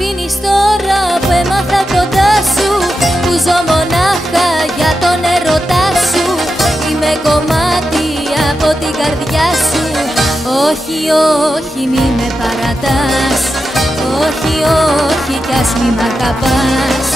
αφήνεις τώρα που έμαθα κοντά σου Που ζω μονάχα για τον ερωτά σου. Είμαι κομμάτι από την καρδιά σου. Όχι, όχι, μη με παρατάς. Όχι, όχι, κι ας μη μ' αγαπάς.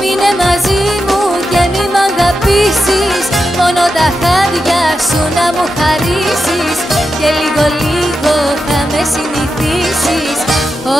Μείνε μαζί μου και μη μ' αγαπήσεις. Μόνο τα χάδια σου να μου χαρίσεις. Και λίγο, λίγο θα με συνεχίσεις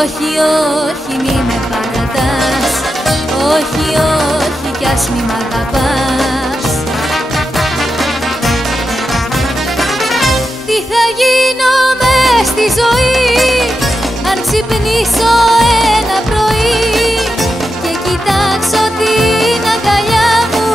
όχι, όχι, μη με παρατάς. Όχι, όχι, κι ας μη μ' αγαπάς. Τι θα γίνω μες στη ζωή Αν ξυπνήσω ένα πρωί Και κοιτάξω την αγκαλιά μου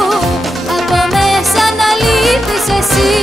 Από μέσα να λείπεις εσύ.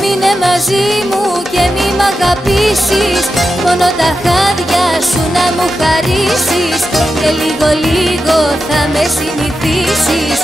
Μείνε μαζί μου και μη μ' αγαπήσεις Μόνο τα χάδια σου να μου χαρίσεις Και λίγο λίγο θα με συνηθίσεις.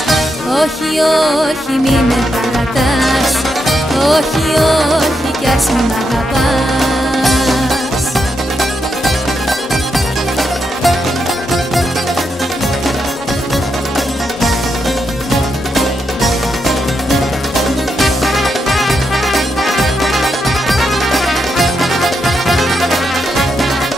Όχι, όχι, μη με παρατάς Όχι, όχι, κι ας μη μ' αγαπάς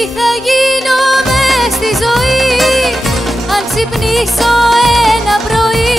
Τι θα γίνω μες στη ζωή. Αν ξυπνήσω ένα πρωί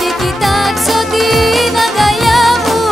Και κοιτάξω την αγκαλιά μου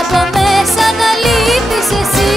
Από μέσα να λείπεις εσύ.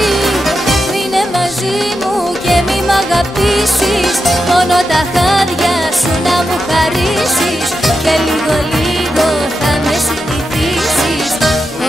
Μείνε μαζί μου και μη μ' αγαπήσεις. Μόνο τα χάδια σου να μου χαρίσεις. Και λίγο λίγο θα με συνηθίσεις.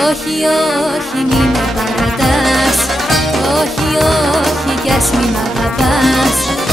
Όχι, όχι, μη με παρατάς. Όχι, όχι, κι ας μη μ' αγαπάς